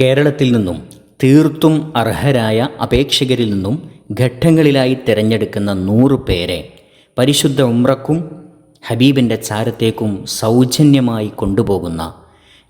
കേരളത്തിൽ നിന്നും തീർത്തും അർഹരായ അപേക്ഷകരിൽ നിന്നും ഘട്ടങ്ങളിലായി തിരഞ്ഞെടുക്കുന്ന നൂറ് പേരെ പരിശുദ്ധ ഉമ്രക്കും ഹബീബിന്റെ ചാരത്തേക്കും സൗജന്യമായി കൊണ്ടുപോകുന്ന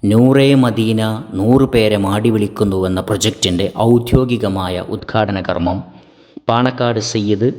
നൂറേ മദീന നൂറ് പേരെ മാടി വിളിക്കുന്നുവെന്ന പ്രൊജക്റ്റിന്റെ ഔദ്യോഗികമായ ഉദ്ഘാടന കർമ്മം പാണക്കാട് സയ്യിദ്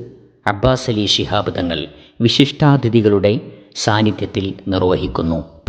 അബ്ബാസ് അലി ശിഹാബ് തങ്ങൾ വിശിഷ്ടാതിഥികളുടെ സാന്നിധ്യത്തിൽ നിർവഹിക്കുന്നു.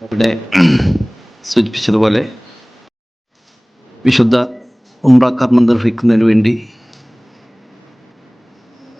ഇവിടെ സൂചിപ്പിച്ചതുപോലെ വിശുദ്ധ ഉംറ നിർവഹിക്കുന്നതിന് വേണ്ടി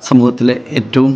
സമൂഹത്തിലെ ഏറ്റവും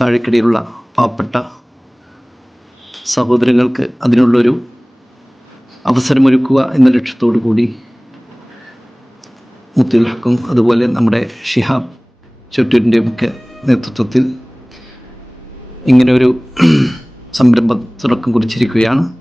താഴെക്കിടയിലുള്ള പാവപ്പെട്ട സഹോദരങ്ങൾക്ക് അതിനുള്ളൊരു അവസരമൊരുക്കുക എന്ന ലക്ഷ്യത്തോടു കൂടി മുത്തുൽ ഹക്കും അതുപോലെ നമ്മുടെ ഷിഹാബ് ചുറ്റൂരിന്റെയുമൊക്കെ നേതൃത്വത്തിൽ ഇങ്ങനെ ഒരു സംരംഭം തുടക്കം കുറിച്ചിരിക്കുകയാണ്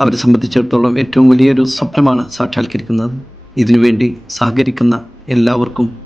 അവരെ സംബന്ധിച്ചിടത്തോളം ഏറ്റവും വലിയൊരു സ്വപ്നമാണ് സാക്ഷാത്കരിക്കുന്നത്. ഇതിനുവേണ്ടി സഹകരിക്കുന്ന എല്ലാവർക്കും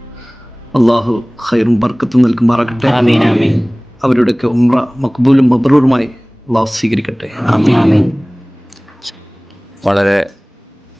അള്ളാഹു ഖൈറും ബർക്കത്തും നൽകുമാറാകട്ടെ. അവരുടെയൊക്കെ ഉംറ മക്ബൂലും മബ്രൂറുമായി അള്ളാഹു സ്വീകരിക്കട്ടെ. വളരെ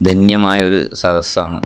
ധന്യമായ ഒരു സദസ്സാണ്.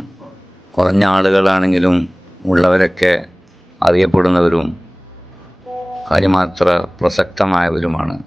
കുറഞ്ഞ ആളുകളാണെങ്കിലും ഉള്ളവരൊക്കെ അറിയപ്പെടുന്നവരും കാര്യമാത്ര പ്രസക്തമായവരുമാണ്.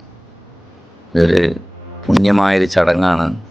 ഇതൊരു പുണ്യമായൊരു ചടങ്ങാണ്.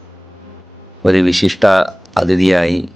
ഒരു വിശിഷ്ട അതിഥിയായി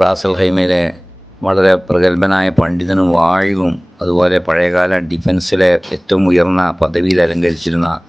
റാസൽ ഹൈമയിലെ വളരെ പ്രഗത്ഭനായ പണ്ഡിതനും വാഴിവും അതുപോലെ പഴയകാല ഡിഫൻസിലെ ഏറ്റവും ഉയർന്ന പദവിയിൽ അലങ്കരിച്ചിരുന്ന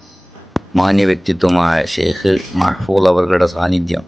മാന്യ വ്യക്തിത്വമായ ഷെയ്ഖ് മഹ്ഫൂൽ അവരുടെ സാന്നിധ്യം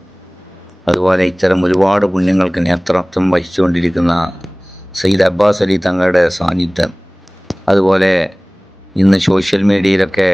അതുപോലെ ഇത്തരം ഒരുപാട് പുണ്യങ്ങൾക്ക് നേതൃത്വം വഹിച്ചുകൊണ്ടിരിക്കുന്ന സയ്യിദ് അബ്ബാസ് അലി തങ്ങളുടെ സാന്നിധ്യം അതുപോലെ ഇന്ന് സോഷ്യൽ മീഡിയയിലൊക്കെ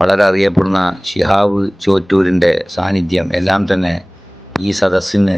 വളരെ അറിയപ്പെടുന്ന ഷിഹാബ് ചോറ്റൂരിൻ്റെ സാന്നിധ്യം എല്ലാം തന്നെ ഈ സദസ്സിന്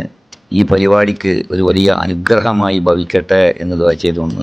ഈ പരിപാടിക്ക് ഒരു വലിയ അനുഗ്രഹമായി ഭവിക്കട്ടെ എന്ന് ദുആ ചെയ്തുകൊണ്ട്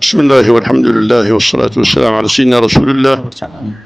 بسم الله والحمد لله والصلاة والسلام على سيدنا رسول الله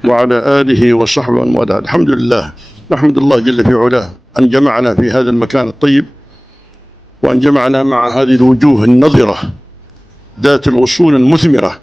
وعلى آله وصحبه ومن والاه الحمد لله نحمد الله جل في علاه أن جمعنا في هذا المكان الطيب وأن جمعنا مع هذه الوجوه النضرة ذات الغصون المثمرة.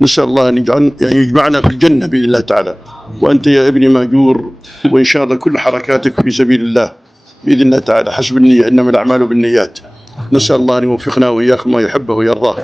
نسأل الله أن يجعل أن يجمعنا في الجنة بإذن الله تعالى. وأنت يا ابني ماجور وإن شاء الله كل حركاتك في سبيل الله بإذن الله تعالى. حسب النية إنما الأعمال بالنيات. نسأل الله أن يوفقنا وإياكم ما يحبه ويرضاه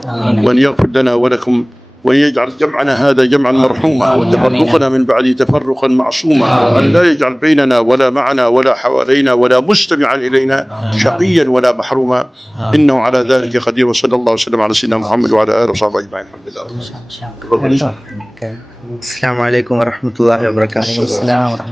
وأن يغفر لنا ولكم وأن يجعل جمعنا هذا جمعا مرحوما وتفرقنا من بعده تفرقا معصوما وأن لا يجعل بيننا ولا معنا ولا حوالينا ولا مستمعا إلينا شقيا ولا محروما إنه على ذلك قدير وصلى الله وسلم على سيدنا محمد وعلى آله وصحبه أجمعين الحمد لله അസ്സാം വലൈക്കും വറഹമത്തല്ലാഹി വബർക്കാത്തു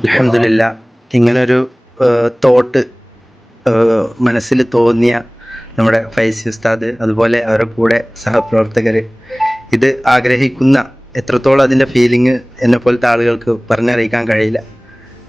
അലഹമില്ല ഇങ്ങനൊരു തോട്ട് മനസ്സിൽ തോന്നിയ നമ്മുടെ ഫൈസി ഉസ്താദ് അതുപോലെ അവരുടെ കൂടെ സഹപ്രവർത്തകർ ഇത് ആഗ്രഹിക്കുന്ന എത്രത്തോളം അതിന്റെ ഫീലിംഗ് എന്നെ പോലത്തെ ആളുകൾക്ക് പറഞ്ഞറിയിക്കാൻ കഴിയില്ല.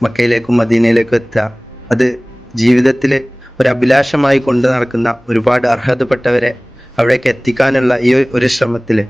മക്കയിലേക്കും മദീനയിലേക്കും എത്തുക. അത് ജീവിതത്തിൽ ഒരു അഭിലാഷമായി കൊണ്ടു നടക്കുന്ന ഒരുപാട് അർഹതപ്പെട്ടവരെ അവിടേക്ക് എത്തിക്കാനുള്ള ഈ ഒരു ശ്രമത്തിൽ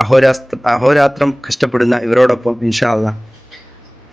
അഹോരാസ്ത്ര അഹോരാത്രം കഷ്ടപ്പെടുന്ന ഇവരോടൊപ്പം ഇൻഷാ അള്ളാ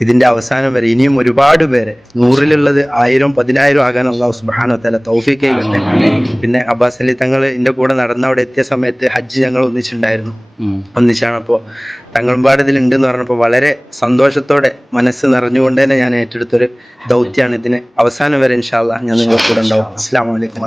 ഇതിന്റെ അവസാനം വരെ ഇനിയും ഒരുപാട് പേരെ നൂറിലുള്ളത് ആയിരം പതിനായിരം ആകാൻ അള്ളാഹു സുബാനോ തല പിന്നെ അബ്ബാസ് അലി തങ്ങൾ എന്റെ കൂടെ നടന്ന അവിടെ എത്തിയ സമയത്ത് ഹജ്ജ് ഞങ്ങൾ ഒന്നിച്ചിട്ടുണ്ടായിരുന്നു. ഒന്നിച്ചാണ് അപ്പോൾ തങ്ങളുമ്പാട് ഇതിലുണ്ട് എന്ന് പറഞ്ഞപ്പോൾ വളരെ സന്തോഷത്തോടെ മനസ്സ് നിറഞ്ഞുകൊണ്ട് തന്നെ ഞാൻ ഏറ്റെടുത്തൊരു ദൗത്യമാണ് ഇതിന്. അവസാനം വരെ ഇൻഷാല്ല ഞാൻ നിങ്ങളുടെ കൂടെ ഉണ്ടാവും. അസ്സാം വലൈക്കും